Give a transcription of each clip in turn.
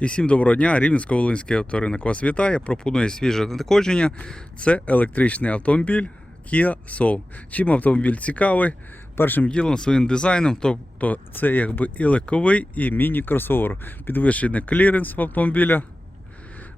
І всім доброго дня, Рівненсько-Волинський авторинок вас вітає. Пропонує свіже надходження. Це електричний автомобіль Kia Soul. Чим автомобіль цікавий? Першим ділом своїм дизайном, тобто це якби і легковий, і міні-кросовер. Підвищений кліренс в автомобіля.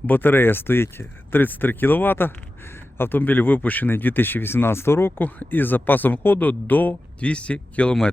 Батарея стоїть 33 кВт. Автомобіль випущений 2018 року із запасом ходу до 200 км.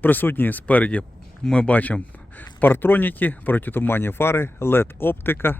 Присутні спереді ми бачимо партроніки, протитуманні фари, LED оптика,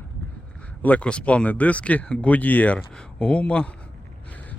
легкосплавні диски, Goodyear гума,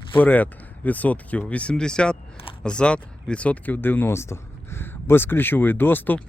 вперед відсотків 80, зад відсотків 90. Безключовий доступ.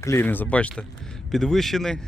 Клірінг, бачите, підвищений.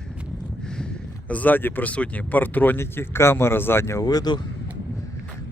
Ззаді присутні партроніки, камера заднього виду,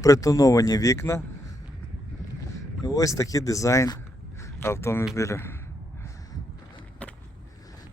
притоновані вікна. І ось такий дизайн автомобіля.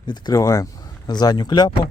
Відкриваємо задню кляпу.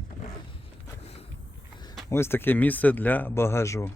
Ось таке місце для багажу.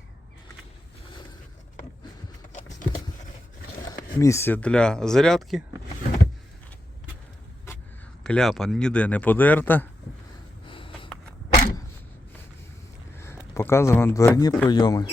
Місце для зарядки. Кляпа ніде не подерта. Показую вам дверні прийоми.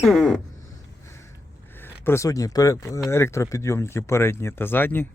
Присутні електропідйомники передні та задні,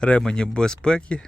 ремені безпеки,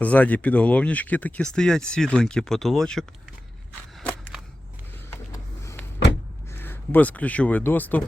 ззаді підголовнички такі стоять, світленький потолочок. Безключовий доступ.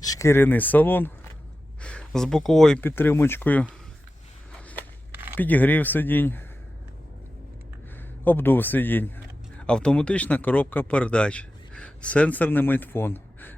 Шкіряний салон з боковою підтримочкою. Підігрів сидінь. Обдув сидінь. Автоматична коробка передач. Сенсорний майтфон.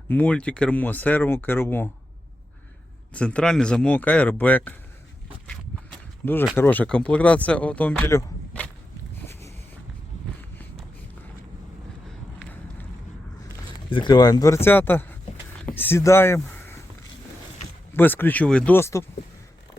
Мультикермо, сервокермо. Центральний замок, аербек. Дуже хороша комплектація автомобілю. Закриваємо дверцята, сідаємо. Безключовий доступ.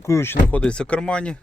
Ключ знаходиться в кармані.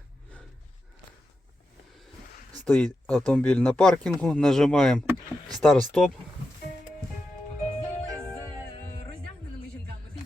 Стоїть автомобіль на паркінгу, нажимаємо старт-стоп.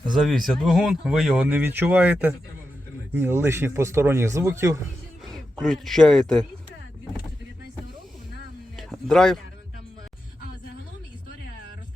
Завівся двигун, ви його не відчуваєте. Ні лишніх посторонніх звуків. Включаєте 2019 року на Драйв.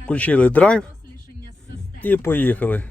Включили драйв і поїхали.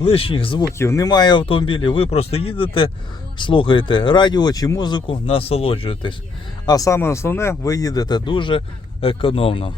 Лишніх звуків немає в автомобілі, ви просто їдете, слухаєте радіо чи музику, насолоджуєтесь. А саме основне, ви їдете дуже економно.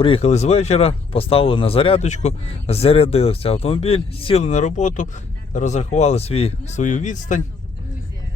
Приїхали з вечора, поставили на зарядочку, зарядився автомобіль, сіли на роботу, розрахували свій, свою відстань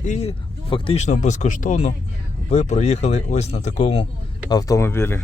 і фактично безкоштовно ви проїхали ось на такому автомобілі.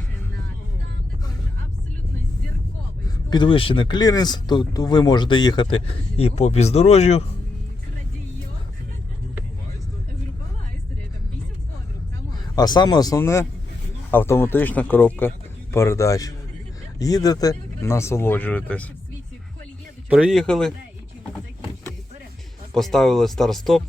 Підвищений кліренс, то, то ви можете їхати і по бездорожжю. Групова історія, там 8 подруг. А саме основне автоматична коробка передач. Їдете, насолоджуєтесь. Приїхали, поставили старт-стоп,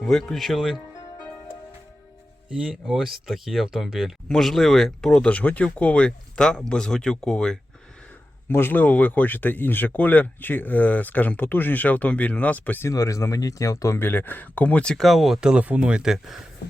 виключили. І ось такий автомобіль. Можливий продаж готівковий та безготівковий. Можливо, ви хочете інший колір чи, е, скажімо, потужніший автомобіль. У нас постійно різноманітні автомобілі. Кому цікаво, телефонуйте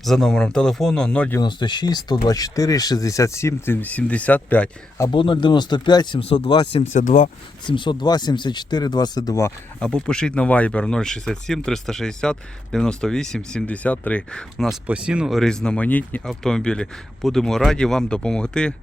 за номером телефону 096 124 67 75 або 095 702 72 702 74 22 або пишіть на Viber 067 360 98 73. У нас постійно різноманітні автомобілі. Будемо раді вам допомогти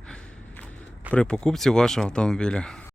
при покупці вашого автомобіля.